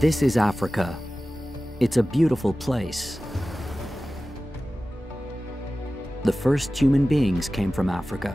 This is Africa. It's a beautiful place. The first human beings came from Africa.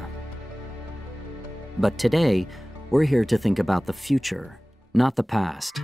But today, we're here to think about the future, not the past.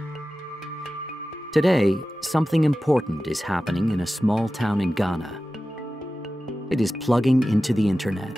Today, something important is happening in a small town in Ghana. It is plugging into the internet.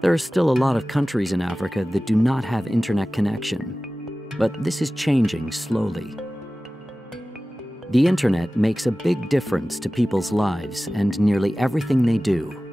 There are still a lot of countries in Africa that do not have internet connection, but this is changing slowly. The internet makes a big difference to people's lives and nearly everything they do.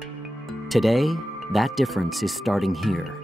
Today, that difference is starting here.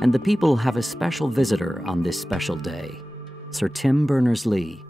And the people have a special visitor on this special day, Sir Tim Berners-Lee.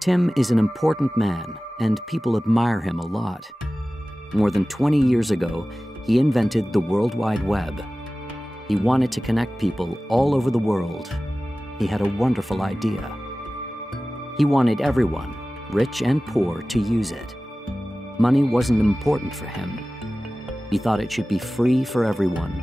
Tim is an important man, and people admire him a lot. More than 20 years ago, he invented the World Wide Web. He wanted to connect people all over the world. He had a wonderful idea. He wanted everyone, rich and poor, to use it. Money wasn't important for him. He thought it should be free for everyone.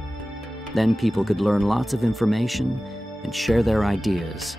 Then people could learn lots of information and share their ideas.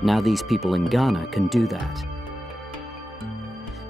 Now these people in Ghana can do that.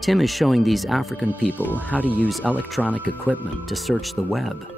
Tim is showing these African people how to use electronic equipment to search the web.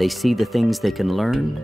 They see the things they can learn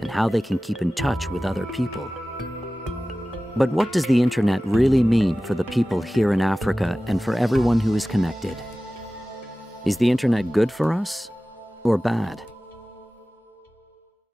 and how they can keep in touch with other people. But what does the internet really mean for the people here in Africa and for everyone who is connected? Is the internet good for us or bad?